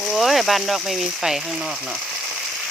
โอ้ย บ้านนอกไม่มีไฟข้างนอกเนาะ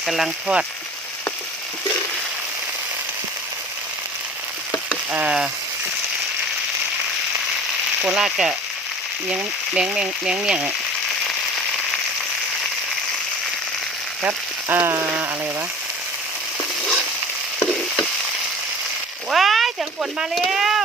กำลังทอดอ่าโคราชกะเมียงแมงแมงแมงเมียงครับ อ่า อะไรวะ ว้ายเสียงฝนมาแล้ว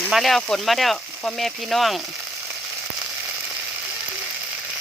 นมาแล้วฝนมาแล้วพ่อแม่พี่น้อง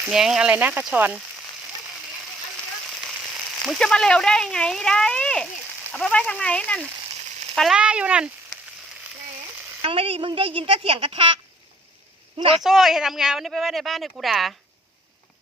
แหนงอะไรนะกระชอนมึงจะมาเร็วได้ยังไงได้เอาไปไว้ทางไหนนั่นปลาล่าอยู่นั่นยังไม่ได้มึงได้ยินแต่เสียงกระทะโซโซ่ให้ทำงานวันนี้ไปไว้ในบ้านให้กูด่า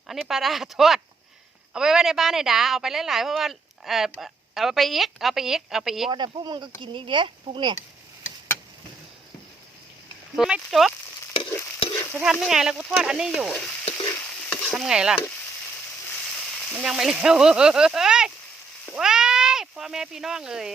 อันนี้ปลาล่าทอดเอาไปไว้ในบ้านให้ด่าเอาไปหลายๆเพราะว่าเออเอาไปอีกเอาไปอีกเอาไปอีกโอ้แต่พวกมึงก็กินอีกเด้อพวกเนี่ย ไม่จบ จะทำยังไงแล้วกูทอดอันนี้อยู่ทำไงล่ะ มันยังไม่เร็วเฮ้ยว้ายพ่อแม่พี่น้องเอ๋ย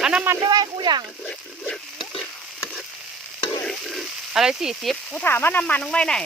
เอาน้ำมันได้วยกูอย่างอะไรสี่สิบกูถามว่าน้ำมันมึงไว้ไหน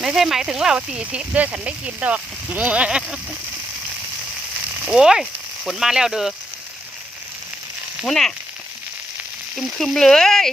ไม่ใช่หมายถึงเราสี่สิบเด้อฉันไม่กินดอก โอ้ยฝนมาแล้วเด้อ หุน่ะคึมคึมๆเลย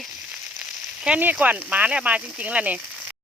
แค่นี้ก่อนหมาเนี่ยมาจริงๆแล้วเนี่ย